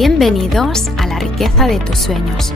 Bienvenidos a la riqueza de tus sueños,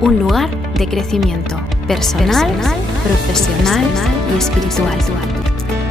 un lugar de crecimiento personal, profesional y espiritual.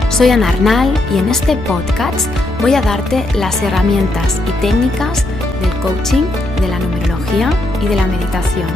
Soy Ana Arnal y en este podcast voy a darte las herramientas y técnicas del coaching, de la numerología y de la meditación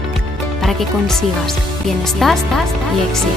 para que consigas bienestar y éxito.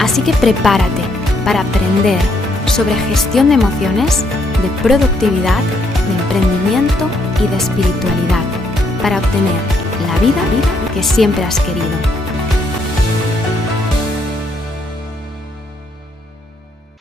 Así que prepárate para aprender sobre gestión de emociones, de productividad, de emprendimiento y de espiritualidad para obtener la vida que siempre has querido.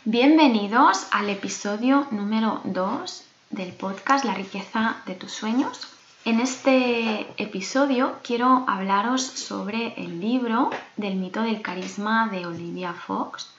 Bienvenidos al episodio número 2 del podcast La riqueza de tus sueños. En este episodio quiero hablaros sobre el libro del mito del carisma de Olivia Fox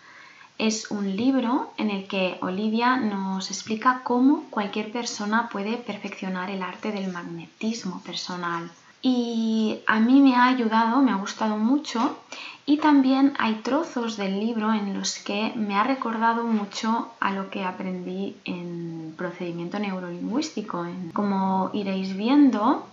es un libro en el que Olivia nos explica cómo cualquier persona puede perfeccionar el arte del magnetismo personal. Y a mí me ha ayudado, me ha gustado mucho y también hay trozos del libro en los que me ha recordado mucho a lo que aprendí en procedimiento neurolingüístico. Como iréis viendo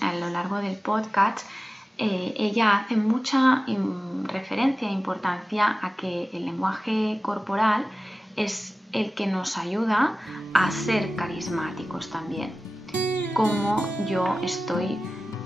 a lo largo del podcast, eh, ella hace mucha referencia e importancia a que el lenguaje corporal es el que nos ayuda a ser carismáticos también, como yo estoy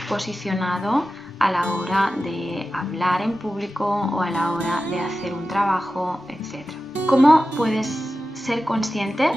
posicionado a la hora de hablar en público o a la hora de hacer un trabajo, etc. ¿Cómo puedes ser consciente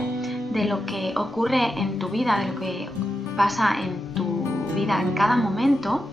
de lo que ocurre en tu vida, de lo que pasa en tu vida en cada momento?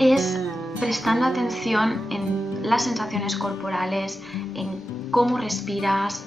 Es prestando atención en las sensaciones corporales, en cómo respiras,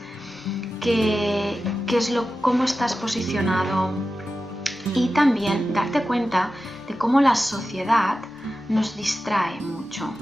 qué, es lo, cómo estás posicionado y también darte cuenta de cómo la sociedad nos distrae mucho,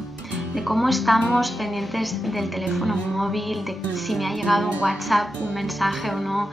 de cómo estamos pendientes del teléfono móvil, de si me ha llegado un WhatsApp, un mensaje o no,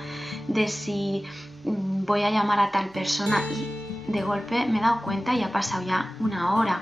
de si voy a llamar a tal persona y de golpe me he dado cuenta y ha pasado ya una hora.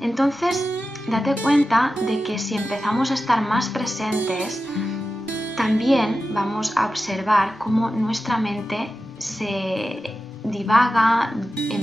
Entonces, date cuenta de que si empezamos a estar más presentes, también vamos a observar cómo nuestra mente se divaga,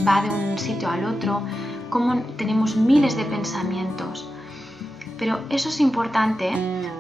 va de un sitio al otro, cómo tenemos miles de pensamientos. Pero eso es importante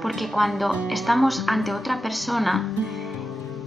porque cuando estamos ante otra persona,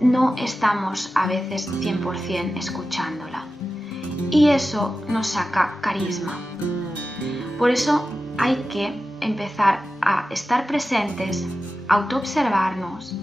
no estamos a veces 100% escuchándola y eso nos saca carisma. Por eso hay que empezar a estar presentes, autoobservarnos,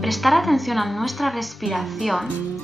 prestar atención a nuestra respiración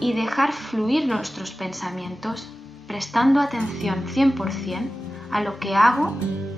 y dejar fluir nuestros pensamientos prestando atención 100% a lo que hago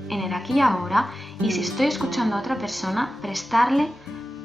en el aquí y ahora y si estoy escuchando a otra persona, prestarle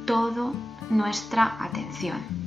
toda nuestra atención.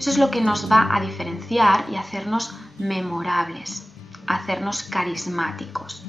Eso es lo que nos va a diferenciar y hacernos memorables, hacernos carismáticos.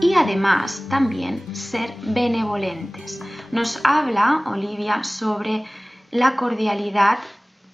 Y además también ser benevolentes. Nos habla Olivia sobre la cordialidad,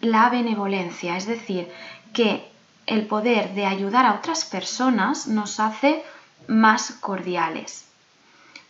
la benevolencia, es decir, que el poder de ayudar a otras personas nos hace más cordiales.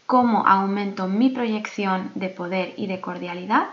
¿Cómo aumento mi proyección de poder y de cordialidad?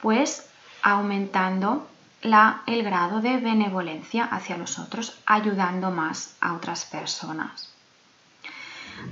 Pues aumentando el grado de benevolencia hacia los otros, ayudando más a otras personas.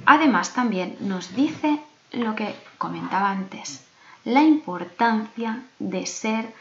Además, también nos dice lo que comentaba antes, la importancia de ser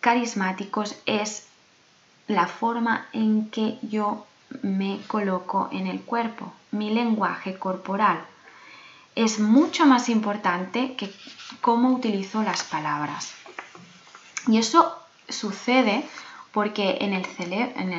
carismáticos es la forma en que yo me coloco en el cuerpo, mi lenguaje corporal. Es mucho más importante que cómo utilizo las palabras. Y eso sucede porque en el,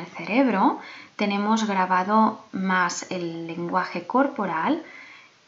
cerebro tenemos grabado más el lenguaje corporal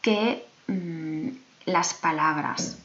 que mm, las palabras.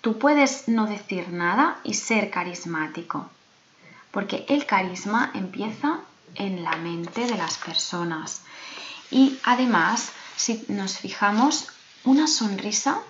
Tú puedes no decir nada y ser carismático, porque el carisma empieza en la mente de las personas. Y además, si nos fijamos, una sonrisa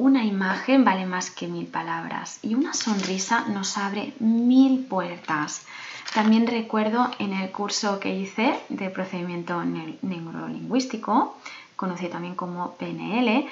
una imagen vale más que mil palabras y una sonrisa nos abre mil puertas. También recuerdo en el curso que hice de procedimiento neurolingüístico, conocido también como PNL,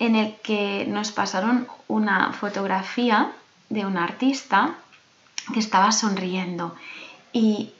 en el que nos pasaron una fotografía de un artista que estaba sonriendo. Y,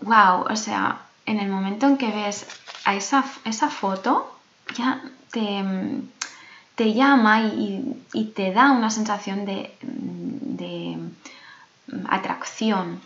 wow, o sea, en el momento en que ves a esa, esa foto, ya te, te llama y, te da una sensación de, de atracción.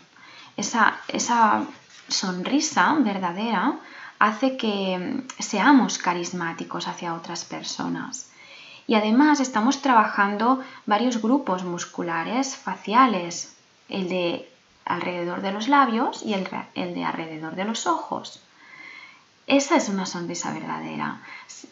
Esa, esa sonrisa verdadera hace que seamos carismáticos hacia otras personas. Y además estamos trabajando varios grupos musculares faciales, el de alrededor de los labios y el, de alrededor de los ojos. Esa es una sonrisa verdadera.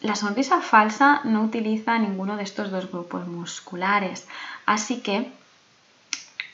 La sonrisa falsa no utiliza ninguno de estos dos grupos musculares. Así que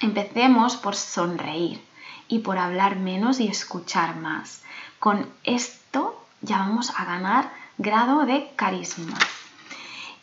empecemos por sonreír y por hablar menos y escuchar más. Con esto ya vamos a ganar grado de carisma.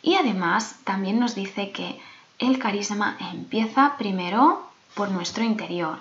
Y además también nos dice que el carisma empieza primero por nuestro interior.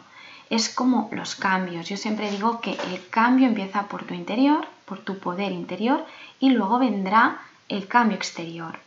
Es como los cambios. Yo siempre digo que el cambio empieza por tu interior, por tu poder interior y luego vendrá el cambio exterior.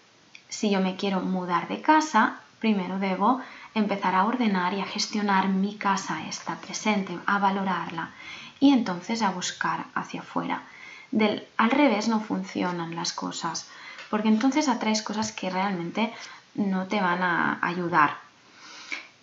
Si yo me quiero mudar de casa, primero debo empezar a ordenar y a gestionar mi casa esta presente, a valorarla y entonces a buscar hacia afuera. Del, al revés no funcionan las cosas, porque entonces atraes cosas que realmente no te van a ayudar.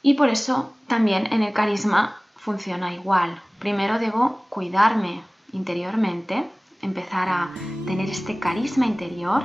Y por eso también en el carisma funciona igual. Primero debo cuidarme interiormente, empezar a tener este carisma interior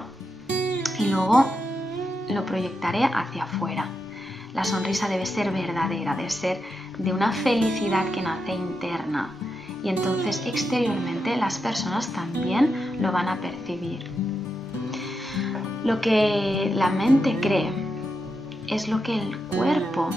y luego lo proyectaré hacia afuera. La sonrisa debe ser verdadera, debe ser de una felicidad que nace interna. Y entonces exteriormente las personas también lo van a percibir. Lo que la mente cree es lo que el cuerpo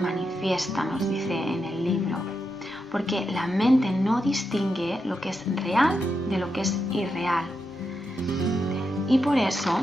manifiesta, nos dice en el libro. Porque la mente no distingue lo que es real de lo que es irreal. Y por eso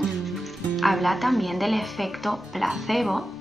habla también del efecto placebo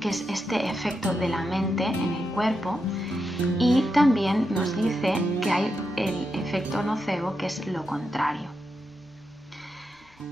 que es este efecto de la mente en el cuerpo, y también nos dice que hay el efecto nocebo, que es lo contrario.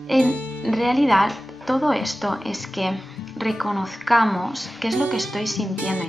En realidad, todo esto es que reconozcamos qué es lo que estoy sintiendo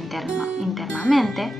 internamente,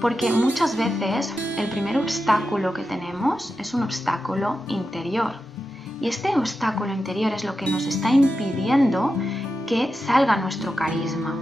porque muchas veces el primer obstáculo que tenemos es un obstáculo interior. Y este obstáculo interior es lo que nos está impidiendo que salga nuestro carisma.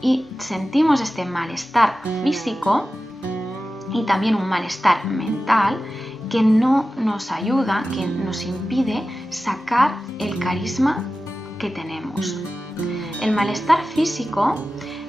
Y sentimos este malestar físico y también un malestar mental que no nos ayuda, que nos impide sacar el carisma que tenemos. El malestar físico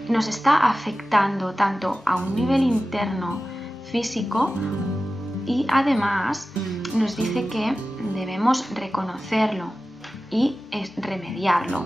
nos está afectando tanto a un nivel interno físico y además nos dice que debemos reconocerlo, y remediarlo.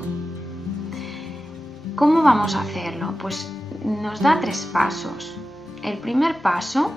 ¿Cómo vamos a hacerlo? Pues nos da tres pasos. El primer paso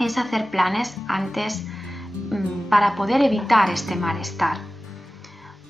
es hacer planes antes mm, para poder evitar este malestar.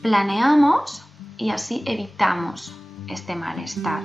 Planeamos y así evitamos este malestar.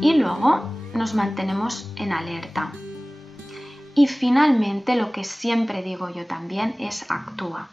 Y luego nos mantenemos en alerta. Y finalmente, lo que siempre digo yo también es actúa.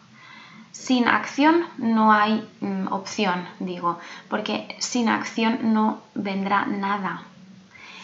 Sin acción no hay mm, opción, digo, porque sin acción no vendrá nada.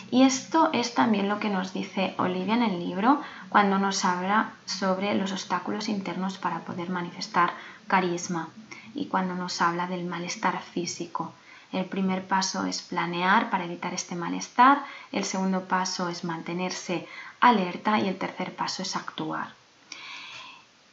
Y esto es también lo que nos dice Olivia en el libro cuando nos habla sobre los obstáculos internos para poder manifestar carisma y cuando nos habla del malestar físico. El primer paso es planear para evitar este malestar, el segundo paso es mantenerse alerta y el tercer paso es actuar.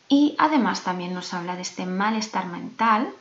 Y además también nos habla de este malestar mental,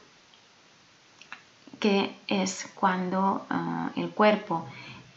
que es cuando eh, el cuerpo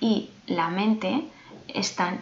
y la mente están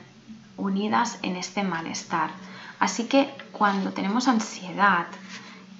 unidas en este malestar. Así que cuando tenemos ansiedad,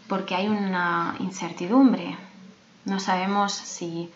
porque hay una incertidumbre, no sabemos si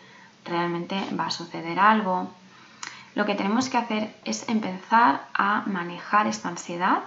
realmente va a suceder algo, lo que tenemos que hacer es empezar a manejar esta ansiedad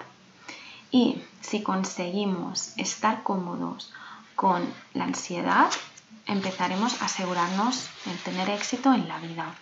y si conseguimos estar cómodos con la ansiedad, empezaremos a asegurarnos de tener éxito en la vida.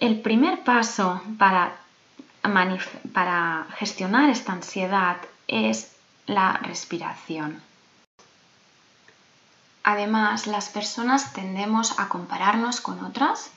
El primer paso para, para gestionar esta ansiedad es la respiración. Además, las personas tendemos a compararnos con otras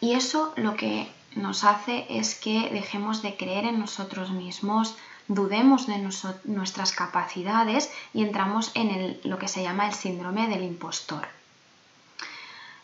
Y eso lo que nos hace es que dejemos de creer en nosotros mismos, dudemos de nuestras capacidades y entramos en lo que se llama el síndrome del impostor.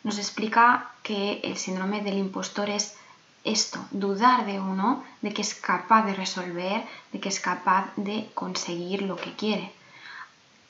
Nos explica que el síndrome del impostor es esto, dudar de uno, de que es capaz de resolver, de que es capaz de conseguir lo que quiere.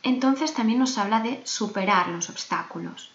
Entonces también nos habla de superar los obstáculos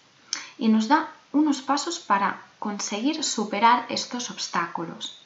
y nos da unos pasos para conseguir superar estos obstáculos.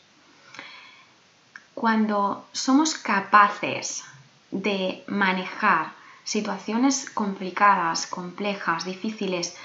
Cuando somos capaces de manejar situaciones complicadas, complejas, difíciles,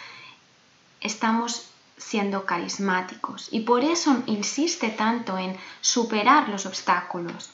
estamos siendo carismáticos y por eso insiste tanto en superar los obstáculos.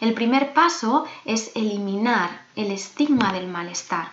El primer paso es eliminar el estigma del malestar.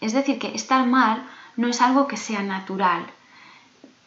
Es decir, que estar mal no es algo que sea natural.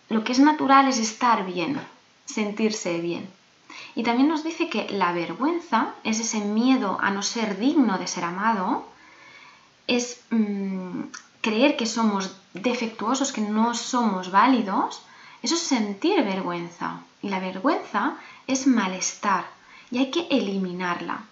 Lo que es natural es estar bien, sentirse bien. Y también nos dice que la vergüenza es ese miedo a no ser digno de ser amado, es mm, creer que somos defectuosos, que no somos válidos, eso es sentir vergüenza. Y la vergüenza es malestar y hay que eliminarla.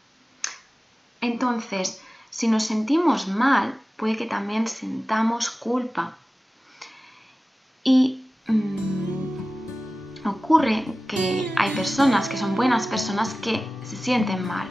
Entonces, si nos sentimos mal, puede que también sintamos culpa. Y mm, ocurre que hay personas que son buenas personas que se sienten mal.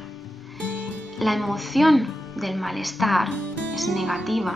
La emoción del malestar es negativa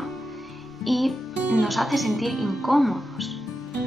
y nos hace sentir incómodos.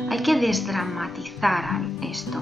Hay que desdramatizar esto.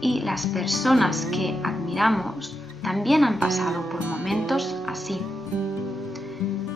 Y las personas que admiramos también han pasado por momentos así.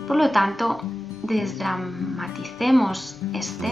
Por lo tanto, desdramaticemos este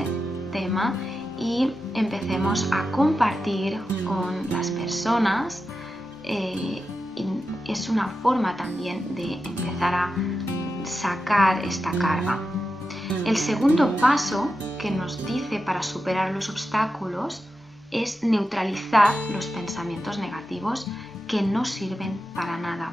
tema y empecemos a compartir con las personas. Eh, es una forma también de empezar a sacar esta carga. El segundo paso que nos dice para superar los obstáculos es neutralizar los pensamientos negativos que no sirven para nada.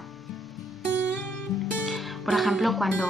Por ejemplo, cuando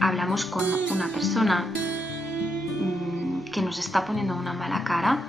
hablamos con una persona mm, que nos está poniendo una mala cara,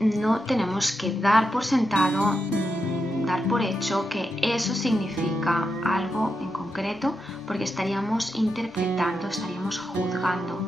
no tenemos que dar por sentado, mm, dar por hecho que eso significa algo en concreto, porque estaríamos interpretando, estaríamos juzgando.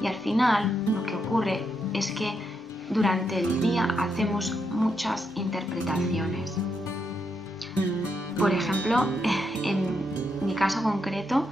Y al final lo que ocurre es que durante el día hacemos muchas interpretaciones. Por ejemplo, en mi caso concreto,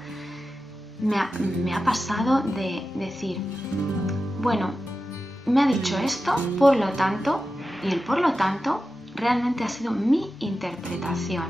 me ha, pasado de decir, bueno, me ha dicho esto, por lo tanto, y el por lo tanto realmente ha sido mi interpretación.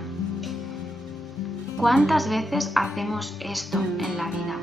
¿Cuántas veces hacemos esto en la vida?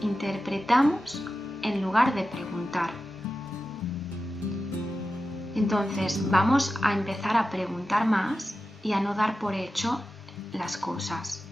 Interpretamos en lugar de preguntar. Entonces vamos a empezar a preguntar más y a no dar por hecho las cosas.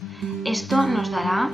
Esto nos dará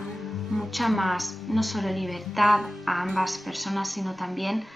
mucha más, no solo libertad a ambas personas, sino también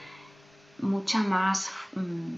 mucha más mm,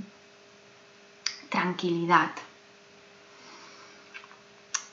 tranquilidad.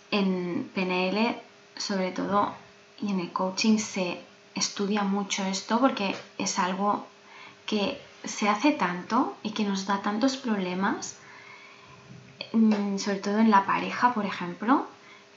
En PNL, sobre todo, y en el coaching se estudia mucho esto porque es algo que se hace tanto y que nos da tantos problemas, mm, sobre todo en la pareja, por ejemplo,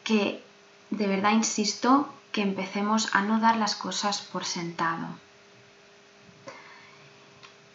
que de verdad insisto que empecemos a no dar las cosas por sentado.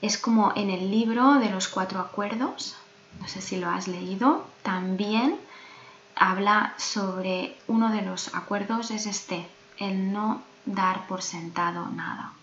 Es como en el libro de los cuatro acuerdos, no sé si lo has leído, también habla sobre uno de los acuerdos, es este, el no dar por sentado nada.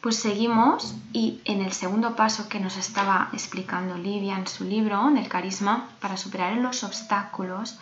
Pues seguimos y en el segundo paso que nos estaba explicando Livia en su libro del carisma para superar los obstáculos,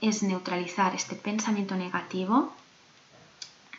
es neutralizar este pensamiento negativo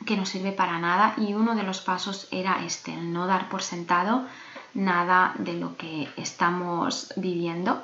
que no sirve para nada y uno de los pasos era este, el no dar por sentado nada de lo que estamos viviendo.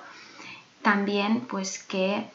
También pues que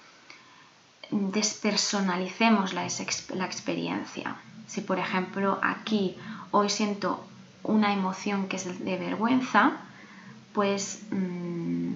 despersonalicemos la, experiencia. Si por ejemplo aquí hoy siento una emoción que es de vergüenza, pues mm,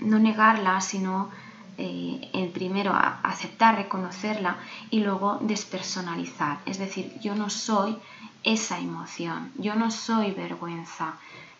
no negarla, sino eh, el primero aceptar, reconocerla y luego despersonalizar. Es decir, yo no soy esa emoción, yo no soy vergüenza,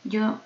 yo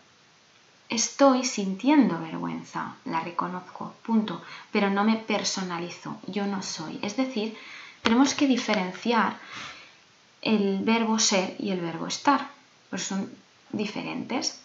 estoy sintiendo vergüenza, la reconozco, punto, pero no me personalizo, yo no soy. Es decir, tenemos que diferenciar el verbo ser y el verbo estar, pues son diferentes.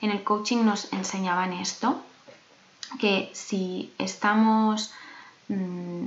En el coaching nos enseñaban esto, que si estamos mm,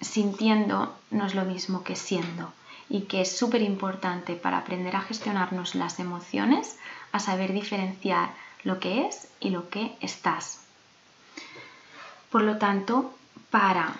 sintiendo no es lo mismo que siendo y que es súper importante para aprender a gestionarnos las emociones, a saber diferenciar lo que es y lo que estás. Por lo tanto, para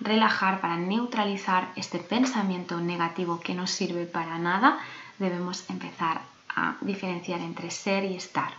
relajar, para neutralizar este pensamiento negativo que no sirve para nada, debemos empezar a diferenciar entre ser y estar,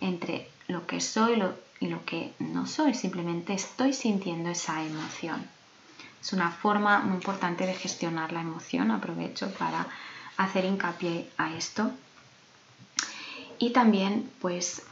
entre lo que soy y lo que no soy, simplemente estoy sintiendo esa emoción. Es una forma muy importante de gestionar la emoción, aprovecho para hacer hincapié a esto. Y también pues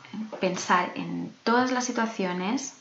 pensar en todas las situaciones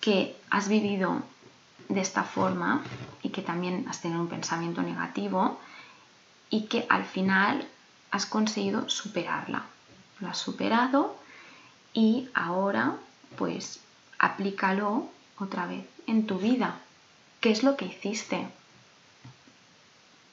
que has vivido de esta forma y que también has tenido un pensamiento negativo y que al final has conseguido superarla. Lo has superado y ahora pues aplícalo otra vez en tu vida. ¿Qué es lo que hiciste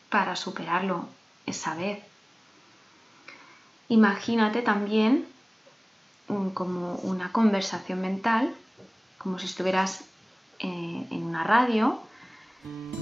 para superarlo esa vez? Imagínate también como una conversación mental, como si estuvieras eh, en una radio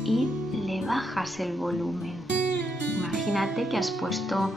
y le bajas el volumen. Imagínate que has puesto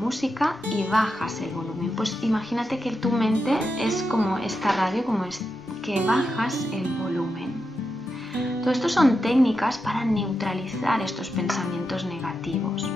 música y bajas el volumen. Pues imagínate que tu mente es como esta radio, como es que bajas el volumen. Todo esto son técnicas para neutralizar estos pensamientos negativos.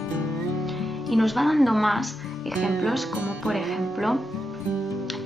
Y nos va dando más ejemplos como por ejemplo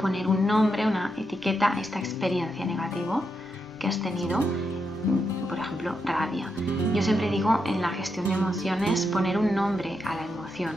poner un nombre, una etiqueta a esta experiencia negativa que has tenido, por ejemplo, rabia. Yo siempre digo en la gestión de emociones poner un nombre a la emoción.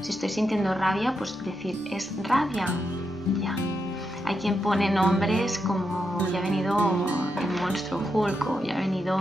Si estoy sintiendo rabia, pues decir es rabia, ya. Hay quien pone nombres como ya ha venido el monstruo Hulk o ya ha venido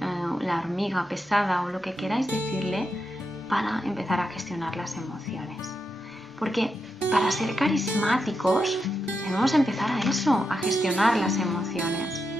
eh, la hormiga pesada o lo que queráis decirle para empezar a gestionar las emociones. Porque para ser carismáticos debemos empezar a eso, a gestionar las emociones.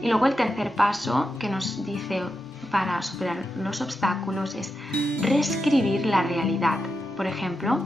Y luego el tercer paso que nos dice para superar los obstáculos es reescribir la realidad. Por ejemplo,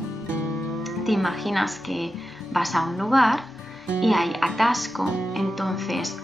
te imaginas que vas a un lugar y hay atasco, entonces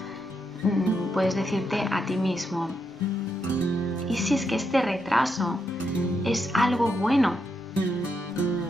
mm, puedes decirte a ti mismo, ¿y si es que este retraso es algo bueno?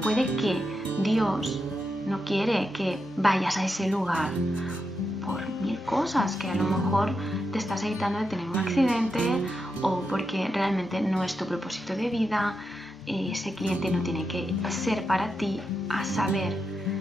Puede que Dios no quiere que vayas a ese lugar por cosas que a lo mejor te estás evitando de tener un accidente o porque realmente no es tu propósito de vida, ese cliente no tiene que ser para ti, a saber.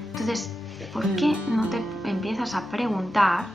Entonces, ¿por qué no te empiezas a preguntar?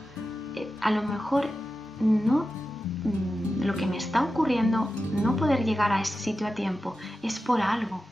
Eh, a lo mejor no mm, lo que me está ocurriendo, no poder llegar a ese sitio a tiempo, es por algo.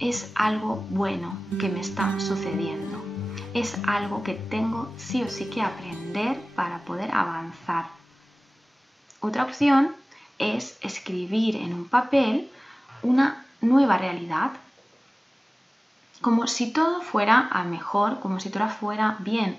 Es algo bueno que me está sucediendo es algo que tengo sí o sí que aprender para poder avanzar. Otra opción es escribir en un papel una nueva realidad, como si todo fuera a mejor, como si todo fuera bien.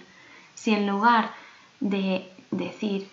Si en lugar de decir,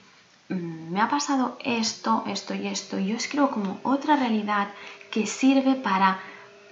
mm, me ha pasado esto, esto y esto, yo escribo como otra realidad que sirve para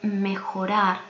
mejorar,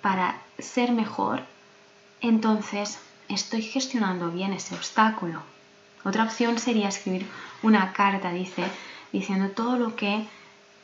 para ser mejor, entonces estoy gestionando bien ese obstáculo. Otra opción sería escribir una carta, dice, diciendo todo lo que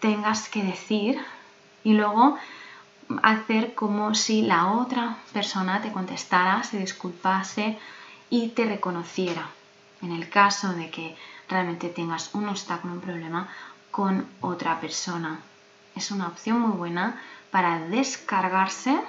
tengas que decir y luego hacer como si la otra persona te contestara, se disculpase y te reconociera. En el caso de que realmente tengas un obstáculo, un problema con otra persona. Es una opción muy buena para descargarse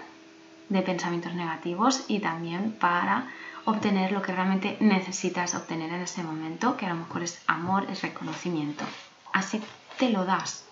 de pensamientos negativos y también para obtener lo que realmente necesitas obtener en ese momento, que a lo mejor es amor, es reconocimiento. Así te lo das.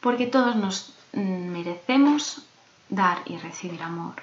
Porque todos nos merecemos dar y recibir amor.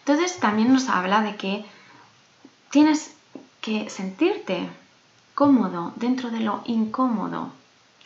Entonces también nos habla de que tienes que sentirte cómodo dentro de lo incómodo.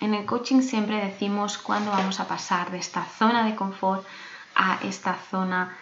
En el coaching siempre decimos cuándo vamos a pasar de esta zona de confort a esta zona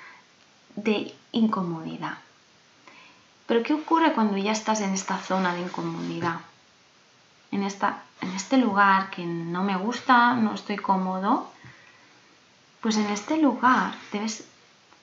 de incomodidad. Pero ¿qué ocurre cuando ya estás en esta zona de incomodidad? En, esta, en este lugar que no me gusta, no estoy cómodo, pues en este lugar debes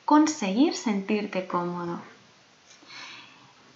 conseguir sentirte cómodo.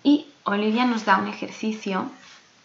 Y Olivia nos da un ejercicio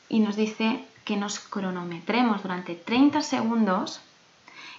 y nos dice que nos cronometremos durante 30 segundos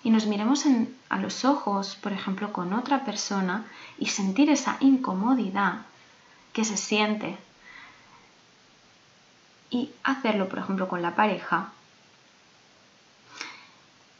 y nos miremos a los ojos, por ejemplo, con otra persona y sentir esa incomodidad que se siente. Y hacerlo, por ejemplo, con la pareja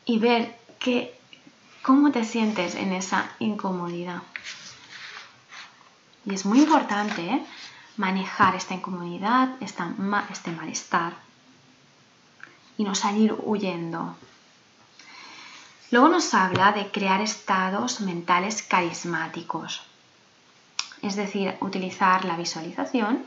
y ver que, cómo te sientes en esa incomodidad. Y es muy importante ¿eh? manejar esta incomodidad, este malestar y no salir huyendo. Luego nos habla de crear estados mentales carismáticos, es decir, utilizar la visualización,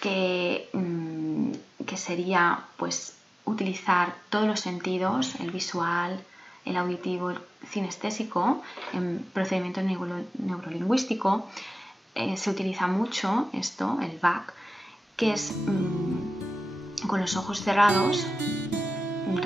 que, mm, que sería pues utilizar todos los sentidos, el visual, el auditivo, el cinestésico, en procedimiento neurolingüístico, eh, se utiliza mucho esto, el VAC, que es mm, con los ojos cerrados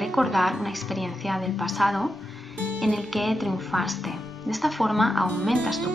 recordar una experiencia del pasado en el que triunfaste. De esta forma aumentas tu,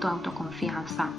tu autoconfianza.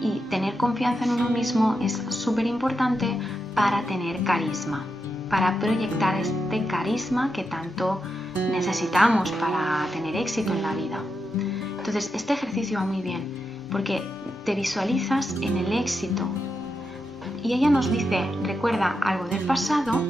Y tener confianza en uno mismo es súper importante para tener carisma, para proyectar este carisma que tanto necesitamos para tener éxito en la vida. Entonces, este ejercicio va muy bien porque te visualizas en el éxito. Y ella nos dice, recuerda algo del pasado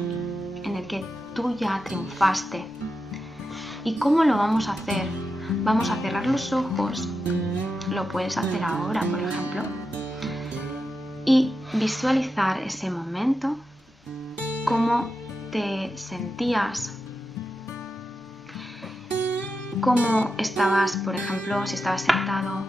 en el que tú ya triunfaste. ¿Y cómo lo vamos a hacer? Vamos a cerrar los ojos, lo puedes hacer ahora, por ejemplo, y visualizar ese momento, cómo te sentías, cómo estabas, por ejemplo, si estabas sentado,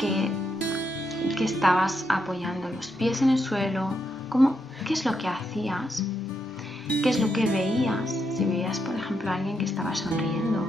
que, que estabas apoyando los pies en el suelo, cómo, qué es lo que hacías ¿Qué es lo que veías? Si veías, por ejemplo, a alguien que estaba sonriendo.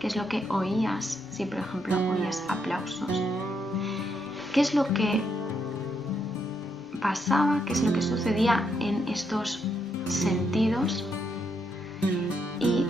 ¿Qué es lo que oías? Si, por ejemplo, oías aplausos. ¿Qué es lo que pasaba? ¿Qué es lo que sucedía en estos sentidos? Y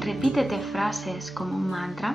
repítete frases como un mantra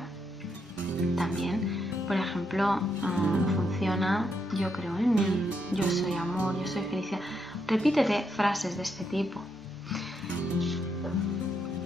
también. Por ejemplo, ah, funciona yo creo en mí, yo soy amor, yo soy felicidad. Repítete frases de este tipo.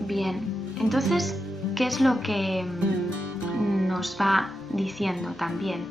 Bien, entonces, ¿qué es lo que mm, nos va diciendo también?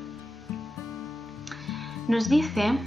Nos dice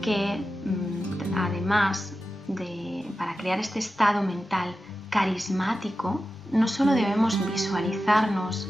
que mm, además de, para crear este estado mental carismático, no solo debemos visualizarnos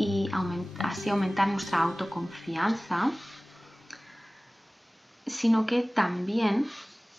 y así aumentar nuestra autoconfianza, sino que también,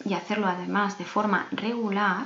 y hacerlo además de forma regular,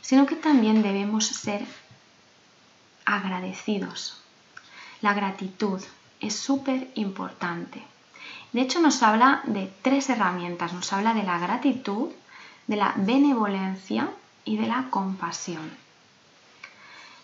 sino que también debemos ser agradecidos. La gratitud es súper importante. De hecho, nos habla de tres herramientas. Nos habla de la gratitud, de la benevolencia y de la compasión.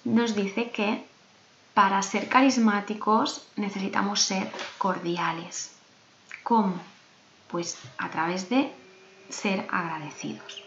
Nos dice que para ser carismáticos necesitamos ser cordiales. ¿Cómo? Pues a través de ser agradecidos.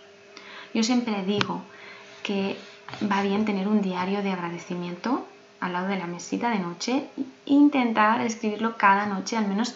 Yo siempre digo que va bien tener un diario de agradecimiento al lado de la mesita de noche e intentar escribirlo cada noche, al menos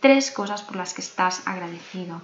tres cosas por las que estás agradecido.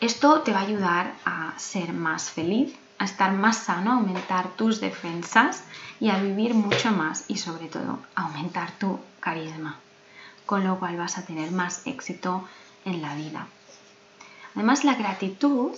Esto te va a ayudar a ser más feliz, a estar más sano, a aumentar tus defensas y a vivir mucho más y sobre todo aumentar tu carisma con lo cual vas a tener más éxito en la vida. Además, la gratitud,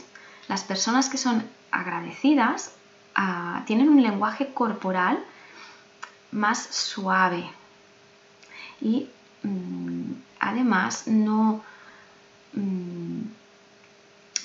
las personas que son agradecidas ah, tienen un lenguaje corporal más suave y mm, además no, mm,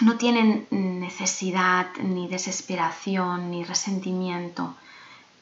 no tienen necesidad ni desesperación ni resentimiento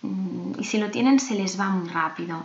mm, y si lo tienen se les va muy rápido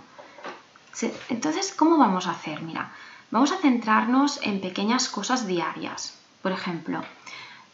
entonces, ¿cómo vamos a hacer? Mira, vamos a centrarnos en pequeñas cosas diarias. Por ejemplo,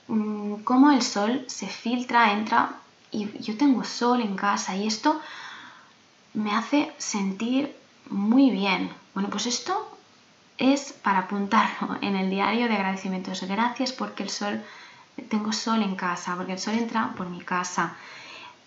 mm, cómo el sol se filtra, entra y yo tengo sol en casa y esto me hace sentir muy bien. Bueno, pues esto es para apuntarlo en el diario de agradecimientos. Gracias porque el sol, tengo sol en casa, porque el sol entra por mi casa.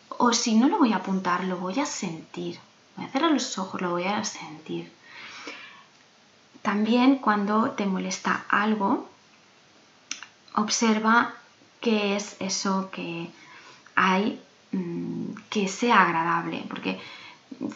O si no lo voy a apuntar, lo voy a sentir. Voy a cerrar los ojos, lo voy a sentir. También cuando te molesta algo, observa qué es eso que hay mm, que sea agradable, porque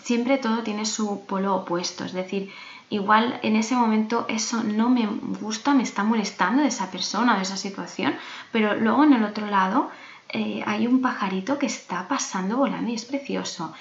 siempre todo tiene su polo opuesto, es decir, igual en ese momento eso no me gusta, me está molestando de esa persona, de esa situación, pero luego en el otro lado eh, hay un pajarito que está pasando volando y es precioso.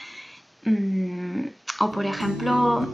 Mm, o por ejemplo,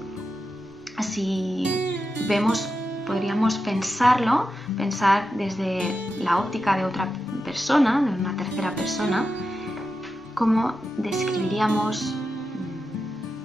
si vemos, podríamos pensarlo, pensar desde la óptica de otra persona, de una tercera persona, cómo describiríamos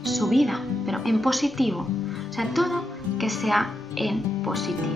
su vida, pero en positivo. O sea, todo que sea en positivo.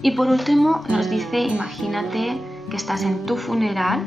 Y por último nos dice, imagínate que estás en tu funeral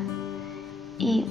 y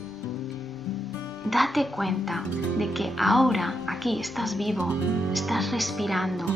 date cuenta de que ahora aquí estás vivo, estás respirando.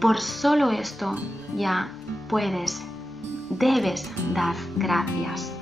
Por solo esto ya puedes, debes dar gracias.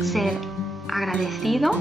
Ser agradecido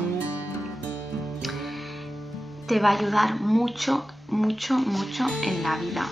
te va a ayudar mucho, mucho, mucho en la vida.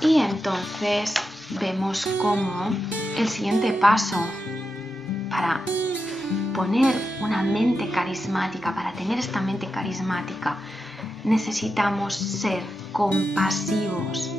Y entonces vemos cómo el siguiente paso para poner una mente carismática, para tener esta mente carismática, necesitamos ser compasivos.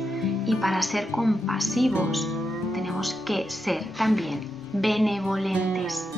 Y para ser compasivos tenemos que ser también benevolentes,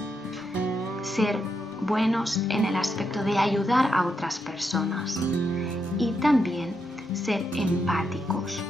ser buenos en el aspecto de ayudar a otras personas y también ser empáticos,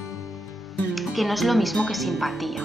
que no es lo mismo que simpatía.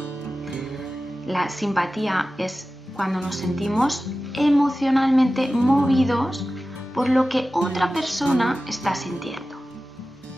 La simpatía es cuando nos sentimos emocionalmente movidos por lo que otra persona está sintiendo.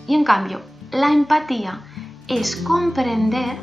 Y en cambio, la empatía es comprender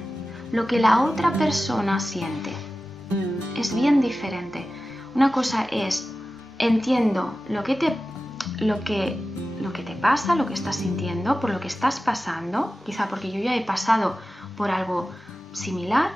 lo que la otra persona siente. Es bien diferente. Una cosa es entiendo lo que te, lo que, lo que te pasa, lo que estás sintiendo, por lo que estás pasando, quizá porque yo ya he pasado por algo similar.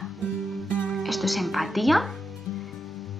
Esto es empatía,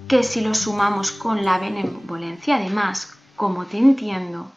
que si lo sumamos con la benevolencia, además, como te entiendo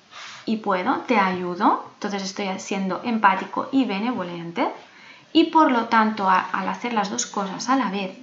y puedo, te ayudo, entonces estoy siendo empático y benevolente, y por lo tanto, al hacer las dos cosas a la vez,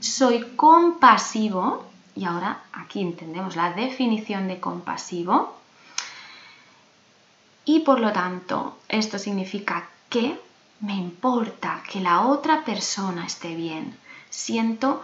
soy compasivo, y ahora aquí entendemos la definición de compasivo. Y por lo tanto, esto significa que me importa que la otra persona esté bien. Siento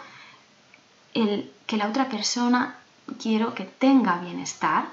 el, que la otra persona quiero que tenga bienestar.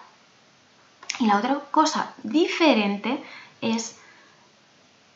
Y la otra cosa diferente es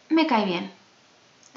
me cae bien,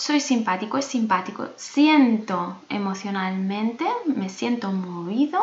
soy simpático, es simpático, siento emocionalmente, me siento movido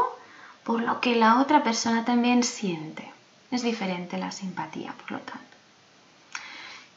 por lo que la otra persona también siente. Es diferente la simpatía, por lo tanto.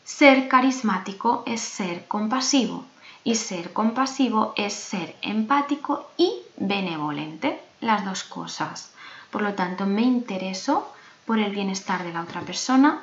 Ser carismático es ser compasivo y ser compasivo es ser empático y benevolente, las dos cosas. Por lo tanto, me intereso por el bienestar de la otra persona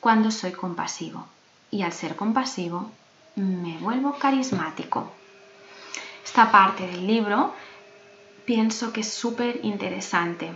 cuando soy compasivo. Y al ser compasivo, me vuelvo carismático. Esta parte del libro pienso que es súper interesante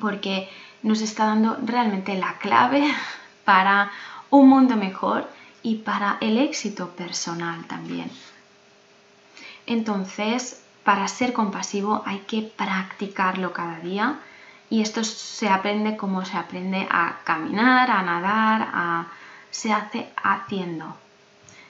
porque nos está dando realmente la clave para un mundo mejor y para el éxito personal también. Entonces, para ser compasivo hay que practicarlo cada día y esto se aprende como se aprende a caminar, a nadar, a, se hace haciendo.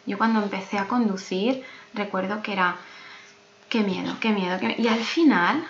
Yo cuando empecé a conducir recuerdo que era, qué miedo, qué miedo, qué miedo. Y al final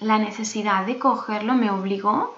la necesidad de cogerlo me obligó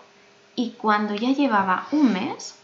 y cuando ya llevaba un mes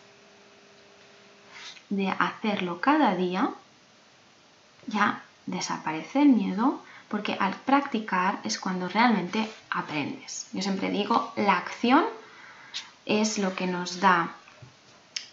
de hacerlo cada día, ya desaparece el miedo porque al practicar es cuando realmente aprendes. Yo siempre digo, la acción es lo que nos da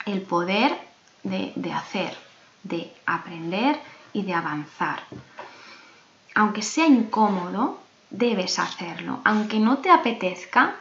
el poder de, de hacer de aprender y de avanzar. Aunque sea incómodo, debes hacerlo. Aunque no te apetezca,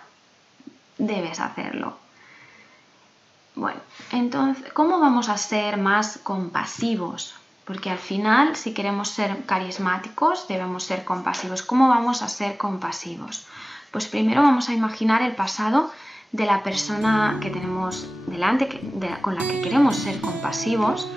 debes hacerlo. Bueno, entonces, ¿cómo vamos a ser más compasivos? Porque al final, si queremos ser carismáticos, debemos ser compasivos. ¿Cómo vamos a ser compasivos? Pues primero vamos a imaginar el pasado de la persona que tenemos delante, con la que queremos ser compasivos,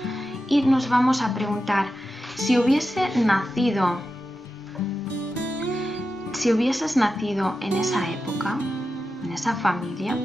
y nos vamos a preguntar, si hubiese nacido, si hubieses nacido en esa época, en esa familia,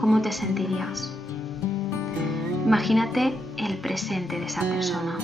¿cómo te sentirías? Imagínate el presente de esa persona.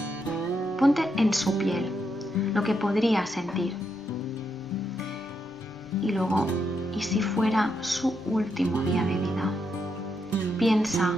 Ponte en su piel, lo que podría sentir. Y luego, ¿y si fuera su último día de vida? Piensa,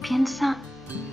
piensa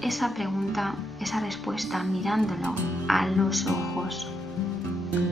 esa pregunta, esa respuesta mirándolo a los ojos.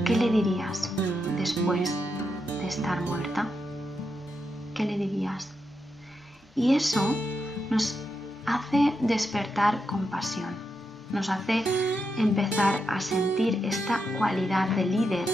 ¿Qué le dirías después de estar muerta? ¿Qué le dirías? Y eso nos hace despertar compasión, nos hace empezar a sentir esta cualidad de líder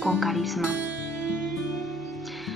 con carisma.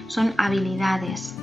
Son habilidades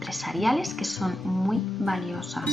empresariales que son muy valiosas.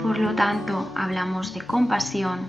Por lo tanto, hablamos de compasión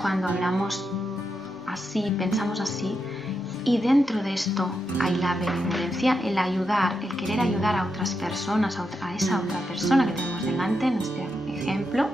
cuando hablamos así, pensamos así, y dentro de esto hay la benevolencia, el ayudar, el querer ayudar a otras personas, a, esa otra persona que tenemos delante en este ejemplo.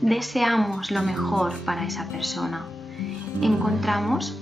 Deseamos lo mejor para esa persona. Encontramos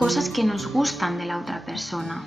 cosas que nos gustan de la otra persona.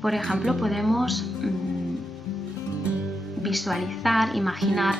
Por ejemplo, podemos mm, visualizar, imaginar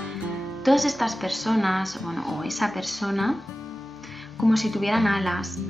todas estas personas, bueno, o esa persona como si tuvieran alas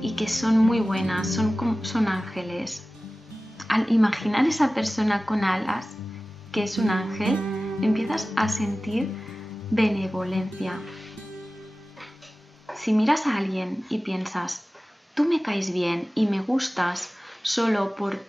y que son muy buenas, son, son ángeles. Al imaginar esa persona con alas, que es un ángel, empiezas a sentir benevolencia. Si miras a alguien y piensas, tú me caes bien y me gustas solo por,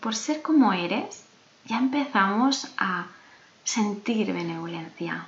por ser como eres, ya empezamos a sentir benevolencia.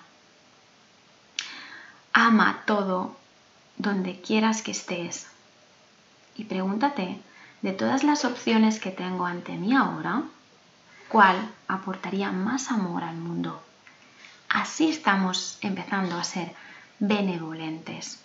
Ama todo donde quieras que estés. Y pregúntate, de todas las opciones que tengo ante mí ahora, ¿cuál aportaría más amor al mundo? Así estamos empezando a ser benevolentes.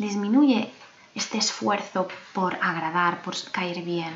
Disminuye este esfuerzo por agradar, por caer bien,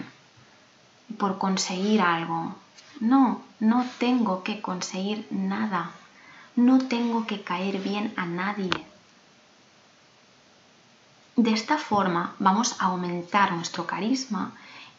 por conseguir algo. No, no tengo que conseguir nada. No tengo que caer bien a nadie. De esta forma vamos a aumentar nuestro carisma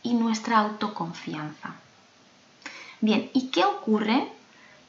y nuestra autoconfianza. Bien, ¿y qué ocurre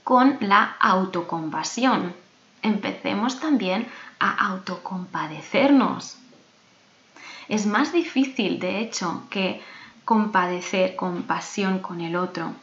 con la autocompasión? Empecemos también a autocompadecernos. Es más difícil, de hecho, que compadecer compasión con el otro,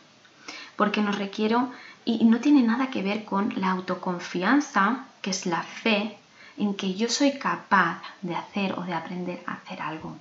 porque nos requiero y no tiene nada que ver con la autoconfianza, que es la fe en que yo soy capaz de hacer o de aprender a hacer algo.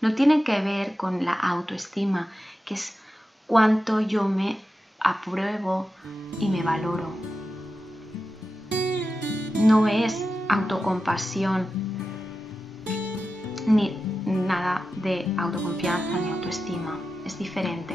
No tiene que ver con la autoestima, que es cuánto yo me apruebo y me valoro. No es autocompasión ni nada de autoconfianza ni autoestima. Es diferente.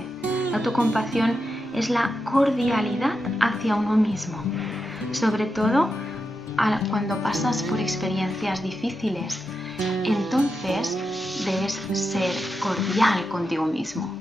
La autocompasión es la cordialidad hacia uno mismo. Sobre todo cuando pasas por experiencias difíciles, entonces debes ser cordial contigo mismo,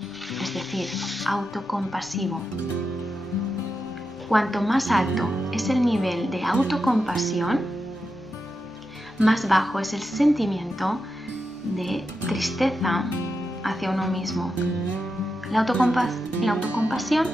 es decir, autocompasivo. Cuanto más alto es el nivel de autocompasión, más bajo es el sentimiento de tristeza hacia uno mismo. La, autocompasión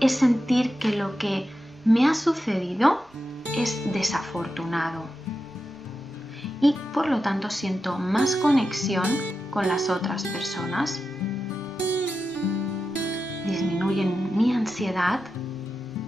es sentir que lo que me ha sucedido es desafortunado y por lo tanto siento más conexión con las otras personas. Disminuyen mi ansiedad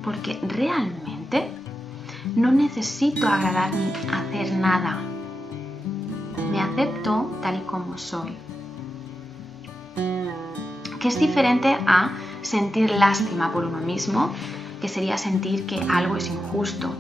porque realmente no necesito agradar ni hacer nada. Me acepto tal y como soy. Que es diferente a sentir lástima por uno mismo, que sería sentir que algo es injusto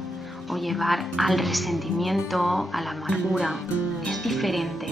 o llevar al resentimiento, a la amargura. Es diferente.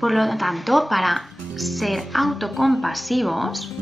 Por lo tanto, para ser autocompasivos,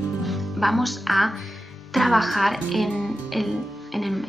vamos a trabajar en,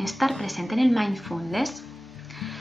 estar presente en el mindfulness,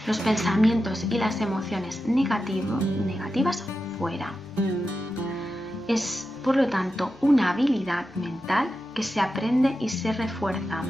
los pensamientos y las emociones negativas fuera. Es, por lo tanto, una habilidad mental que se aprende y se refuerza.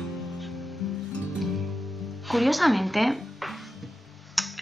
Curiosamente,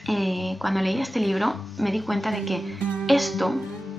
eh, cuando leí este libro me di cuenta de que esto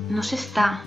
no se está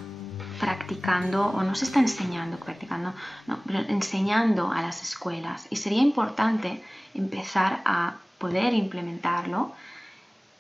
practicando o no se está enseñando, practicando, no, enseñando a las escuelas. Y sería importante empezar a poder implementarlo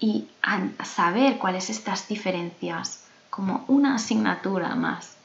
y a saber cuáles estas diferencias como una asignatura más.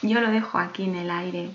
Yo lo dejo aquí en el aire.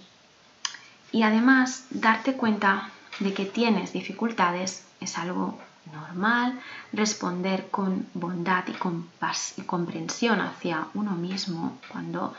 Y además, darte cuenta de que tienes dificultades es algo normal, responder con bondad y, comprensión hacia uno mismo cuando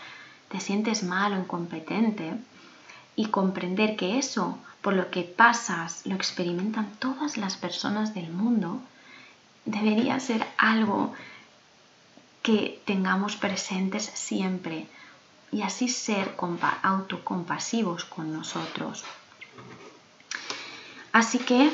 te sientes mal o incompetente y comprender que eso por lo que pasas lo experimentan todas las personas del mundo, debería ser algo que tengamos presentes siempre y así ser autocompasivos con nosotros. Así que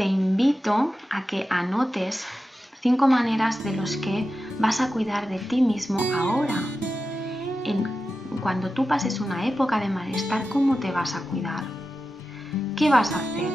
te invito a que anotes cinco maneras de los que vas a cuidar de ti mismo ahora. Cuando tú pases una época de malestar, ¿cómo te vas a cuidar? ¿Qué vas a hacer?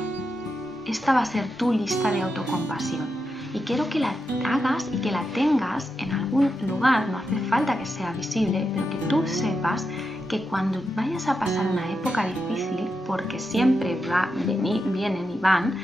Esta va a ser tu lista de autocompasión y quiero que la hagas y que la tengas en algún lugar, no hace falta que sea visible, pero que tú sepas que cuando vayas a pasar una época difícil, porque siempre va, vienen y van,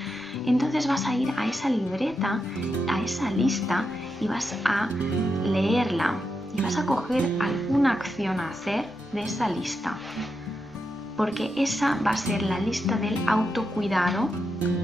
entonces vas a ir a esa libreta, a esa lista y vas a leerla y vas a coger alguna acción a hacer de esa lista porque esa va a ser la lista del autocuidado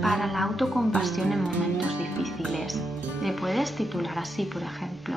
para la autocompasión en momentos difíciles. Le puedes titular así, por ejemplo.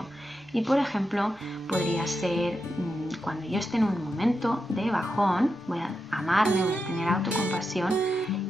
Y por ejemplo, podría ser mm, cuando yo esté en un momento de bajón, voy a amarme, voy a tener autocompasión.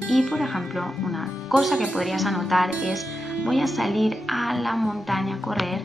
Y por ejemplo, una cosa que podrías anotar es voy a salir a la montaña a correr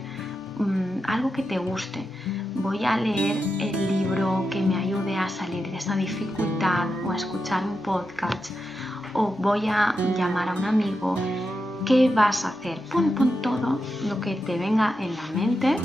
mm, algo que te guste voy a leer el libro que me ayude a salir de esa dificultad o a escuchar un podcast o voy a llamar a un amigo. ¿Qué vas a hacer? Pon, pon todo lo que te venga en la mente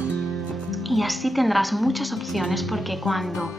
y así tendrás muchas opciones porque cuando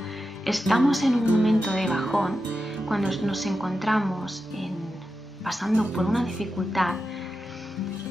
estamos en un momento de bajón, cuando nos encontramos pasando por una dificultad,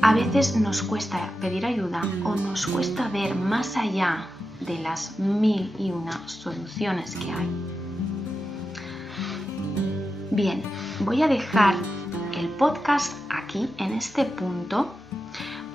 a veces nos cuesta pedir ayuda o nos cuesta ver más allá de las mil y una soluciones que hay. Bien, voy a dejar el podcast aquí en este punto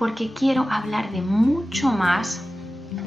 porque quiero hablar de mucho más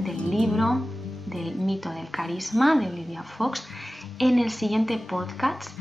del libro del mito del carisma de Olivia Fox en el siguiente podcast.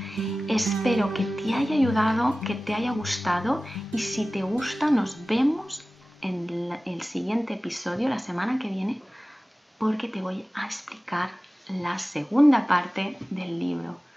Espero que te haya ayudado, que te haya gustado y si te gusta nos vemos en el siguiente episodio la semana que viene porque te voy a explicar la segunda parte del libro.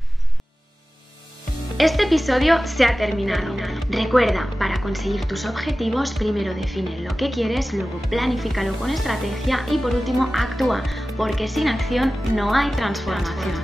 Este episodio se ha terminado. Recuerda, para conseguir tus objetivos, primero define lo que quieres, luego planifícalo con estrategia y por último actúa, porque sin acción no hay transformación.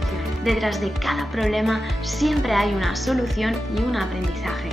Detrás de cada problema siempre hay una solución y un aprendizaje.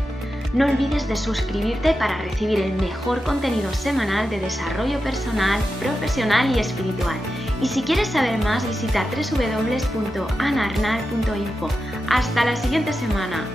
No olvides de suscribirte para recibir el mejor contenido semanal de desarrollo personal, profesional y espiritual. Y si quieres saber más, visita www.anarnal.info. Hasta la siguiente semana.